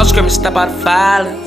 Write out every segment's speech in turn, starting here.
I'm screaming, stop all the violence.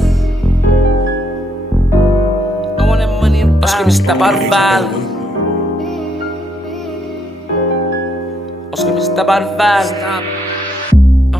I want that money and I'm screaming, stop all the violence. I'm screaming, stop all the violence. Uh,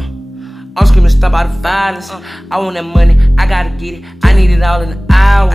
I'm screaming, stop all the violence. I want that money, I gotta get it. I need it all in an hour.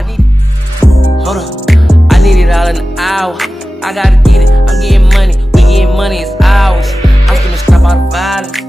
Hold up, I need it all in an hour. I gotta get it, I'm getting money. We getting money, it's ours. I'm screaming, stop all the violence.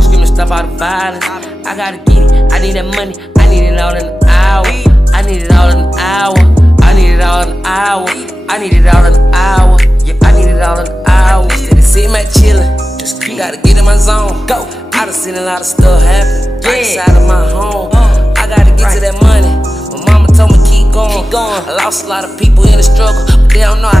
I'm screaming, stop all the violence. I gotta get it, I need that money. I need it all in an hour. I need it all in an hour. I need it all in an hour. I need it all in an hour. Yeah, I need it all in an hour. Steady sitting back chillin'. Just gotta get in my zone. Go. I done seen a lot of stuff happen. Right inside of my home. Uh. I gotta get to that money. My mama told me keep going. Keep going. I lost a lot of people in the struggle, but they don't know I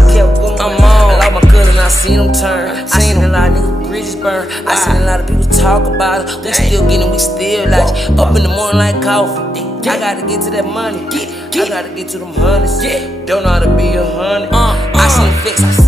kept going. I'm on. I lost my cousin, I seen them turn. I seen a lot of niggas bridges burn. I seen a lot of people talk about it. We still getting, we still like up in the morning like coffee. I gotta get to that money. I gotta get to them hundreds. Don't know how to be a hundred. I seen fix, I seen them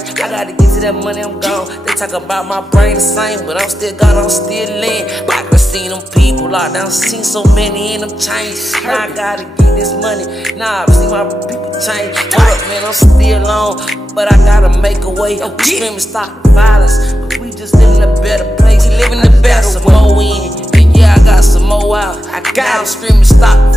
change. I gotta get to that money, I'm gone. They talk about my brain the same, but I'm still gone, I'm still in. I done seen them people locked down, seen so many in them chains. Now I gotta get this money. Nah, I see my people change. Up, man, I'm still on, but I gotta make a way. Oh, we screaming stop violence, but we just live in a better place. We live in a better some more in. And yeah, I got some more out. I got to screaming stop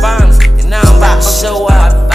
violence, and now I'm about to show out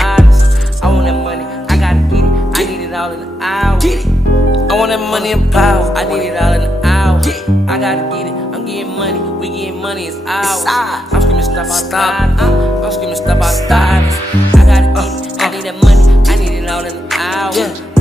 money and power. I need it all in an hour. I gotta get it. I'm getting money. We getting money. It's ours. I'm screaming stop all the violence. I'm screaming stop violence. I gotta get it. I need that money. I need it all in an hour.